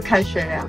开学了呀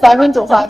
三分走三。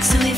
Excellent.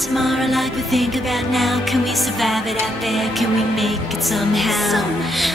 tomorrow like we think about now? Can we survive it out there? Can we make it somehow?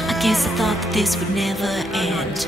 I guess I thought that this would never end.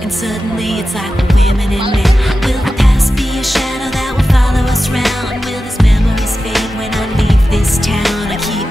And suddenly it's like the women and men. Will the past be a shadow that will follow us round? Will these memories fade when I leave this town? I keep,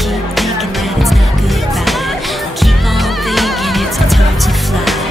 keep thinking that it's not goodbye. I keep on thinking it's a time to fly.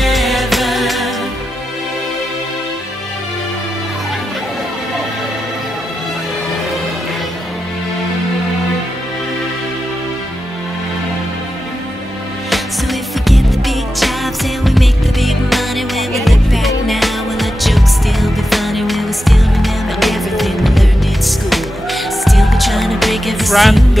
Our time to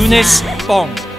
Eunice. Bong